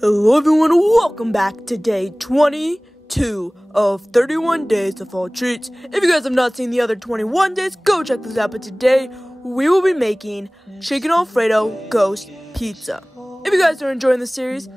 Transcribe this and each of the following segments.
Hello everyone, welcome back to day 22 of 31 days of fall treats. If you guys have not seen the other 21 days, go check this out. But today, we will be making Chicken Alfredo Ghost Pizza. If you guys are enjoying the series,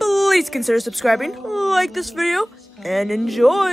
please consider subscribing, like this video, and enjoy!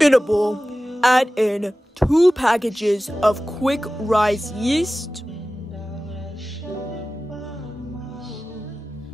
In a bowl, add in two packages of quick rise yeast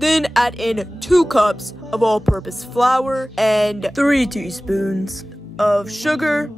Then add in 2 cups of all-purpose flour and 3 teaspoons of sugar,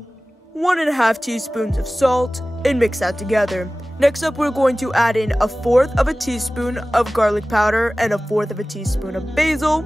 1.5 teaspoons of salt, and mix that together. Next up, we're going to add in a fourth of a teaspoon of garlic powder and a fourth of a teaspoon of basil.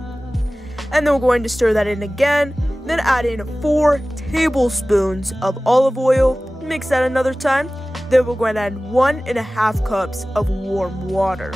And then we're going to stir that in again. Then add in 4 tablespoons of olive oil, mix that another time. Then we're going to add 1.5 cups of warm water.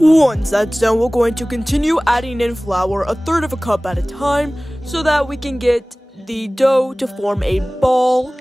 Once that's done, we're going to continue adding in flour a third of a cup at a time so that we can get the dough to form a ball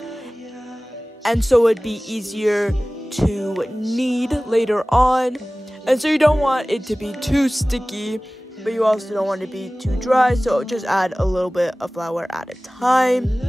and so it'd be easier to knead later on. And so you don't want it to be too sticky, but you also don't want it to be too dry, so just add a little bit of flour at a time.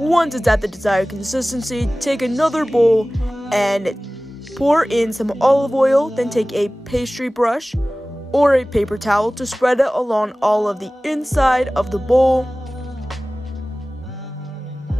Once it's at the desired consistency, take another bowl and pour in some olive oil, then take a pastry brush or a paper towel to spread it along all of the inside of the bowl.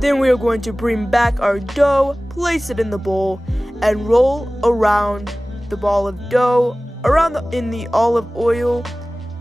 Then we are going to bring back our dough, place it in the bowl, and roll around the ball of dough around the, in the olive oil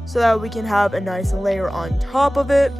so that we can have a nice layer on top of it.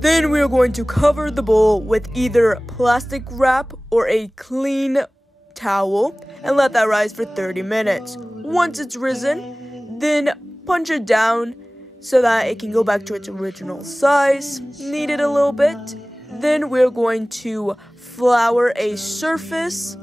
Then we are going to cover the bowl with either plastic wrap or a clean towel and let that rise for 30 minutes. Once it's risen, then punch it down so that it can go back to its original size. Knead it a little bit. Then we're going to flour a surface.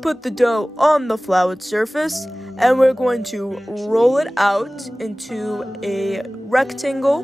Put the dough on the floured surface and we're going to roll it out into a rectangle.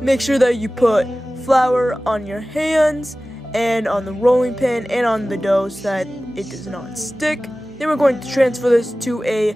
Make sure that you put flour on your hands and on the rolling pin and on the dough so that it does not stick. Then we're going to transfer this to a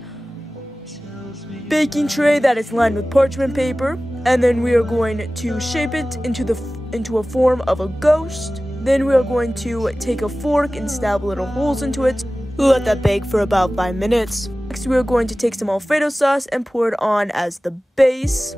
baking tray that is lined with parchment paper and then we are going to shape it into the into a form of a ghost then we are going to take a fork and stab little holes into it. Let that bake for about 5 minutes. Next we are going to take some alfredo sauce and pour it on as the base.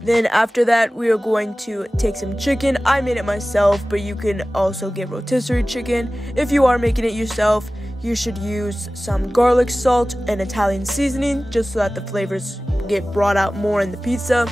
Then after that, we are going to take some chicken. I made it myself, but you can also get rotisserie chicken. If you are making it yourself, you should use some garlic salt and Italian seasoning just so that the flavors get brought out more in the pizza.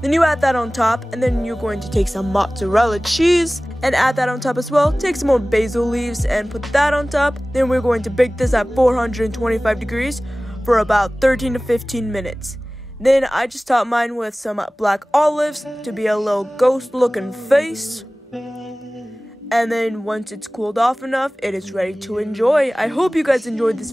Then you add that on top, and then you're going to take some mozzarella cheese and add that on top as well. Take some more basil leaves and put that on top. Then we're going to bake this at 425 degrees for about 13 to 15 minutes. Then I just topped mine with some black olives to be a little ghost looking face. And then once it's cooled off enough, it is ready to enjoy. I hope you guys enjoyed this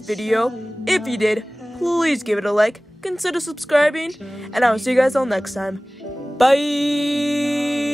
video. If you did, please give it a like, consider subscribing, and I will see you guys all next time. Bye!